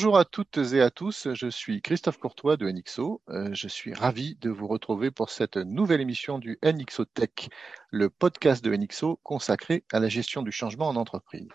Bonjour à toutes et à tous, je suis Christophe Courtois de NXO. Euh, je suis ravi de vous retrouver pour cette nouvelle émission du NXO Tech, le podcast de NXO consacré à la gestion du changement en entreprise.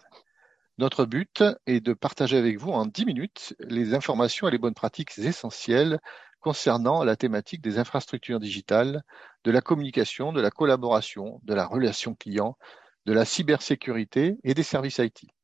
Notre but est de partager avec vous en 10 minutes les informations et les bonnes pratiques essentielles concernant la thématique des infrastructures digitales, de la communication, de la collaboration, de la relation client, de la cybersécurité et des services IT.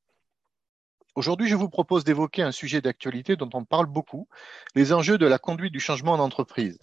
Aujourd'hui, je vous propose d'évoquer un sujet d'actualité dont on parle beaucoup, les enjeux de la conduite du changement en entreprise.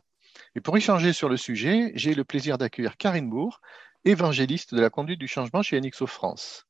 Et pour échanger sur le sujet, j'ai le plaisir d'accueillir Karine Bourg, évangéliste de la conduite du changement chez NXO France.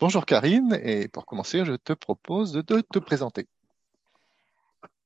Bonjour Karine, et pour commencer, je te propose de te présenter.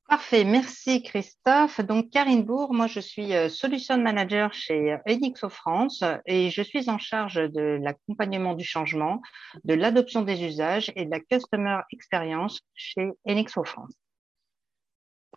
Parfait, merci Christophe. Donc Karine Bourg, moi je suis euh, Solution Manager chez Enixo France et je suis en charge de l'accompagnement du changement, de l'adoption des usages et de la Customer Experience chez Enixo France.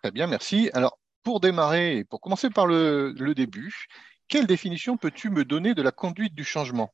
Très bien, merci. Alors pour démarrer, pour commencer par le début, quelle définition peux-tu me donner de la conduite du changement?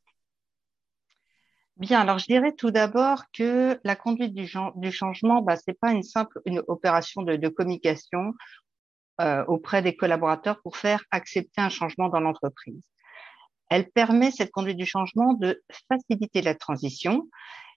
Bien, alors je dirais tout d'abord que la conduite du, du changement, bah, ce n'est pas une simple une opération de, de communication euh, auprès des collaborateurs pour faire accepter un changement dans l'entreprise. Elle permet, cette conduite du changement, de faciliter la transition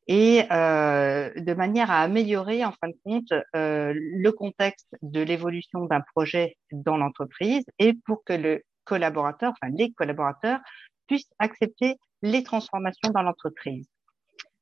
et euh, de manière à améliorer, en fin de compte, euh, le contexte de l'évolution d'un projet dans l'entreprise et pour que le collaborateur, enfin les collaborateurs, puissent accepter les transformations dans l'entreprise.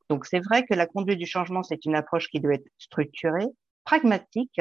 Donc, c'est vrai que la conduite du changement, c'est une approche qui doit être structurée, pragmatique,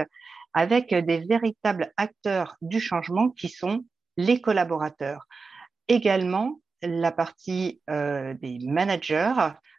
avec des véritables acteurs du changement qui sont les collaborateurs. Également, la partie euh, des managers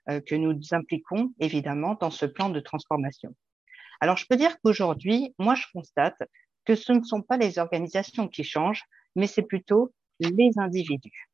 euh, que nous impliquons évidemment dans ce plan de transformation. Alors, je peux dire qu'aujourd'hui, moi, je constate que ce ne sont pas les organisations qui changent, mais c'est plutôt les individus.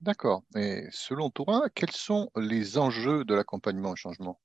D'accord. Et selon toi, quels sont les enjeux de l'accompagnement au changement?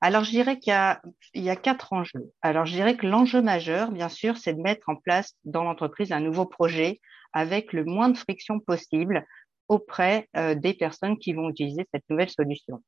Alors, je dirais qu'il y, a, quatre enjeux. Alors, je dirais que l'enjeu majeur, bien sûr, c'est de mettre en place dans l'entreprise un nouveau projet avec le moins de friction possible auprès euh, des personnes qui vont utiliser cette nouvelle solution.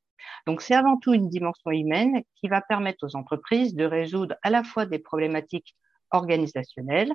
Donc, c'est avant tout une dimension humaine qui va permettre aux entreprises de résoudre à la fois des problématiques organisationnelles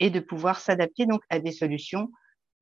et de pouvoir s'adapter donc à des solutions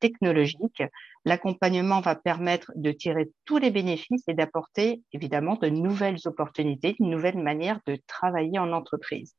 technologique. L'accompagnement va permettre de tirer tous les bénéfices et d'apporter évidemment de nouvelles opportunités, de nouvelles manières de travailler en entreprise.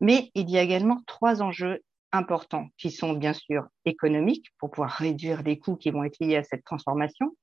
Mais il y a également trois enjeux importants qui sont bien sûr économiques pour pouvoir réduire les coûts qui vont être liés à cette transformation.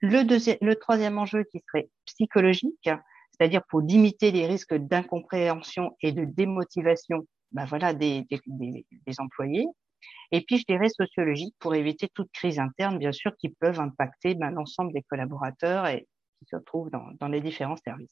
Le, deuxième, le troisième enjeu qui serait psychologique, c'est-à-dire pour limiter les risques d'incompréhension et de démotivation ben voilà, des, employés. Et puis, je dirais sociologique pour éviter toute crise interne, bien sûr, qui peuvent impacter ben, l'ensemble des collaborateurs et qui se trouvent dans, les différents services.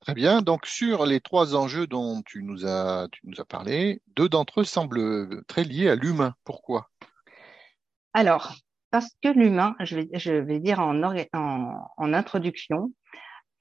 Très bien. Donc, sur les trois enjeux dont tu nous as, tu nous as parlé, deux d'entre eux semblent très liés à l'humain. Pourquoi? Alors, parce que l'humain, je vais, je vais dire en, en, en introduction,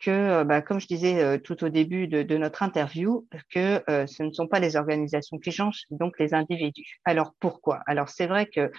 que, euh, bah, comme je disais euh, tout au début de, notre interview, que euh, ce ne sont pas les organisations qui changent, donc les individus. Alors pourquoi? Alors c'est vrai que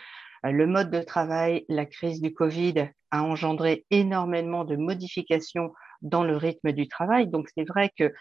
le mode de travail, la crise du Covid a engendré énormément de modifications dans le rythme du travail. Donc c'est vrai que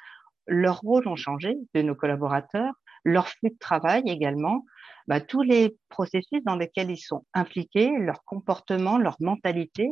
leurs rôles ont changé de nos collaborateurs, leur flux de travail également, bah, tous les processus dans lesquels ils sont impliqués, leur comportement, leur mentalité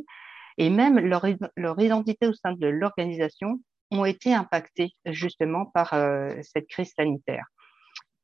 et même leur, identité au sein de l'organisation ont été impactées justement par euh, cette crise sanitaire.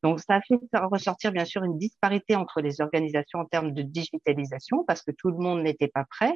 Donc, ça a fait ressortir bien sûr une disparité entre les organisations en termes de digitalisation parce que tout le monde n'était pas prêt.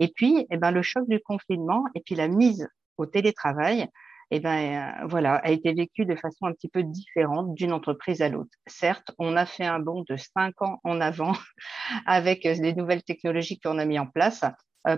Et puis, eh ben, le choc du confinement et puis la mise au télétravail, eh ben, euh, voilà, a été vécu de façon un petit peu différente d'une entreprise à l'autre. Certes, on a fait un bond de cinq ans en avant avec les nouvelles technologies qu'on a mis en place, euh,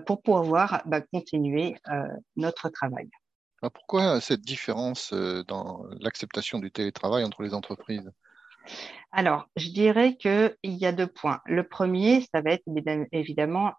pour pouvoir bah, continuer euh, notre travail. Pourquoi cette différence euh, dans l'acceptation du télétravail entre les entreprises? Alors, je dirais qu'il y a deux points. Le premier, ça va être évidemment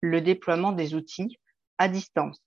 le déploiement des outils à distance.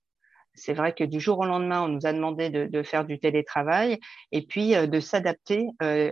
C'est vrai que du jour au lendemain, on nous a demandé de, faire du télétravail et puis de s'adapter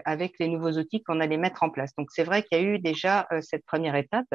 avec les nouveaux outils qu'on allait mettre en place. Donc, c'est vrai qu'il y a eu déjà cette première étape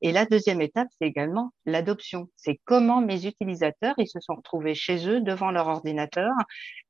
Et la deuxième étape, c'est également l'adoption. C'est comment mes utilisateurs, ils se sont retrouvés chez eux devant leur ordinateur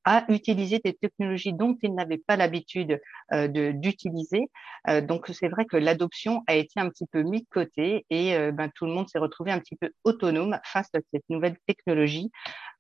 à utiliser des technologies dont ils n'avaient pas l'habitude euh, d'utiliser. Euh, donc c'est vrai que l'adoption a été un petit peu mise de côté et euh, ben, tout le monde s'est retrouvé un petit peu autonome face à cette nouvelle technologie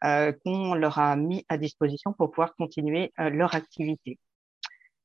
qu'on leur a mis à disposition pour pouvoir continuer leur activité.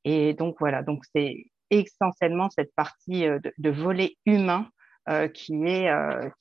Et donc voilà, donc c'est essentiellement cette partie de, volet humain qui, est,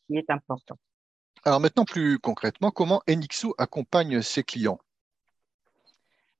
qui est important. Alors maintenant, plus concrètement, comment Enixo accompagne ses clients?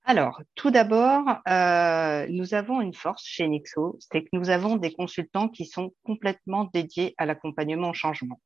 Alors, tout d'abord, euh, nous avons une force chez Nixo, c'est que nous avons des consultants qui sont complètement dédiés à l'accompagnement au changement.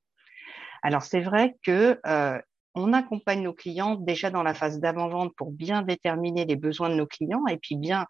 Alors, c'est vrai que euh, on accompagne nos clients déjà dans la phase d'avant-vente pour bien déterminer les besoins de nos clients et puis bien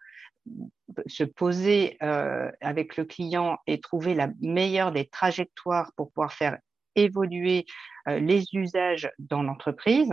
se poser euh, avec le client et trouver la meilleure des trajectoires pour pouvoir faire évoluer les usages dans l'entreprise.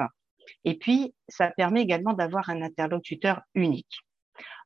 Et puis, ça permet également d'avoir un interlocuteur unique.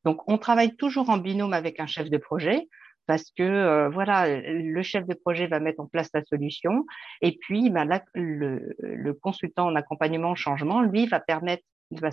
Donc, on travaille toujours en binôme avec un chef de projet parce que euh, voilà, le chef de projet va mettre en place la solution et puis ben, le, consultant en accompagnement au changement, lui, va permettre,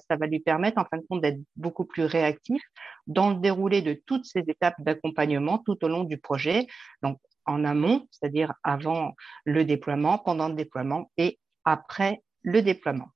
ça va lui permettre en fin de compte d'être beaucoup plus réactif dans le déroulé de toutes ces étapes d'accompagnement tout au long du projet. Donc, en amont, c'est-à-dire avant le déploiement, pendant le déploiement et après le déploiement.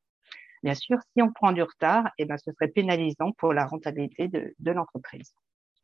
Bien sûr, si on prend du retard, eh ben, ce serait pénalisant pour la rentabilité de, l'entreprise.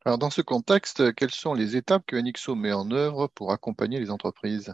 Alors, dans ce contexte, quelles sont les étapes que NXO met en œuvre pour accompagner les entreprises?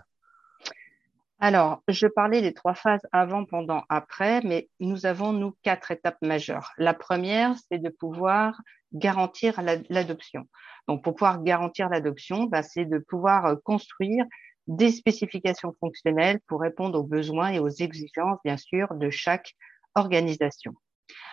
Alors, je parlais des trois phases avant, pendant, après, mais nous avons, nous, quatre étapes majeures. La première, c'est de pouvoir garantir l'adoption. Donc, pour pouvoir garantir l'adoption, bah, c'est de pouvoir euh, construire des spécifications fonctionnelles pour répondre aux besoins et aux exigences, bien sûr, de chaque organisation.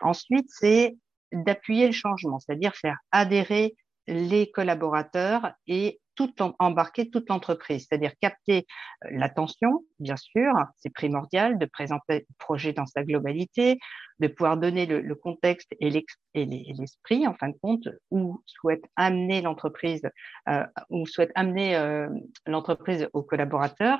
Ensuite, c'est d'appuyer le changement, c'est-à-dire faire adhérer les collaborateurs et tout embarquer toute l'entreprise, c'est-à-dire capter euh, l'attention, bien sûr, c'est primordial de présenter le projet dans sa globalité, de pouvoir donner le, contexte et l'esprit, en fin de compte, où souhaite amener l'entreprise, euh, où souhaite amener euh, l'entreprise aux collaborateurs,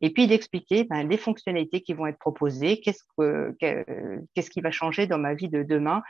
et puis d'expliquer ben, les fonctionnalités qui vont être proposées, qu'est-ce, qui va changer dans ma vie de demain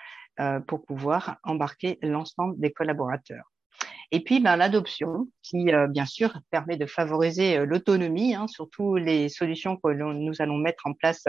pour pouvoir embarquer l'ensemble des collaborateurs. Et puis ben, l'adoption, qui euh, bien sûr permet de favoriser euh, l'autonomie, hein, surtout les solutions que nous allons mettre en place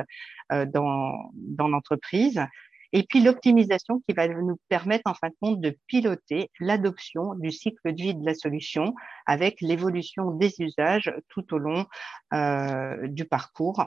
dans, l'entreprise. Et puis l'optimisation qui va nous permettre en fin de compte de piloter l'adoption du cycle de vie de la solution avec l'évolution des usages tout au long euh, du parcours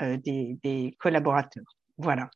euh, des, collaborateurs. Voilà.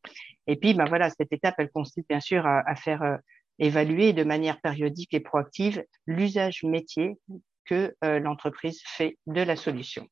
Et puis, ben voilà, cette étape, elle consiste bien sûr à, faire euh, évaluer de manière périodique et proactive l'usage métier que l'entreprise fait de la solution.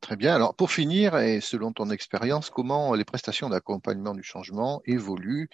Très bien. Alors, pour finir, et selon ton expérience, comment les prestations d'accompagnement du changement évoluent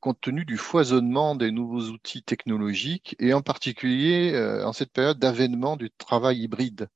compte tenu du foisonnement des nouveaux outils technologiques et en particulier euh, en cette période d'avènement du travail hybride?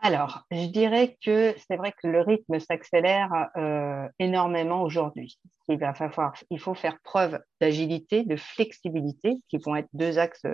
Alors, je dirais que c'est vrai que le rythme s'accélère euh, énormément aujourd'hui. Il va falloir, il faut faire preuve d'agilité, de flexibilité, qui vont être deux axes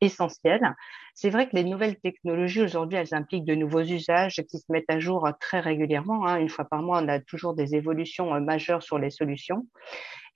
essentiel. C'est vrai que les nouvelles technologies aujourd'hui, elles impliquent de nouveaux usages qui se mettent à jour très régulièrement. Hein. Une fois par mois, on a toujours des évolutions euh, majeures sur les solutions.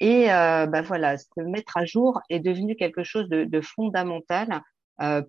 Et euh, bah voilà, se mettre à jour est devenu quelque chose de, fondamental euh,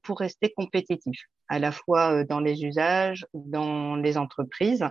pour rester compétitif, à la fois dans les usages, dans les entreprises.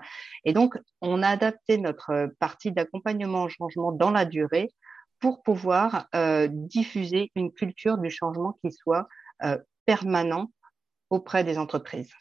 Et donc, on a adapté notre partie d'accompagnement au changement dans la durée pour pouvoir diffuser une culture du changement qui soit euh, permanent auprès des entreprises.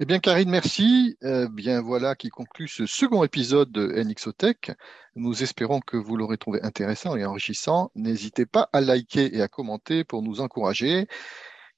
Eh bien, Karine, merci. Euh, bien, voilà qui conclut ce second épisode de NXOTech. Nous espérons que vous l'aurez trouvé intéressant et enrichissant. N'hésitez pas à liker et à commenter pour nous encourager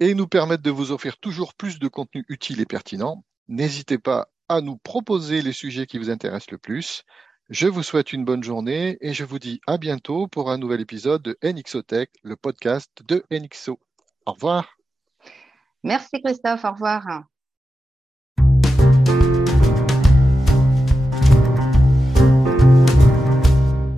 et nous permettre de vous offrir toujours plus de contenu utile et pertinent. N'hésitez pas à nous proposer les sujets qui vous intéressent le plus. Je vous souhaite une bonne journée et je vous dis à bientôt pour un nouvel épisode de NXOTech, le podcast de NXO. Au revoir. Merci Christophe, au revoir.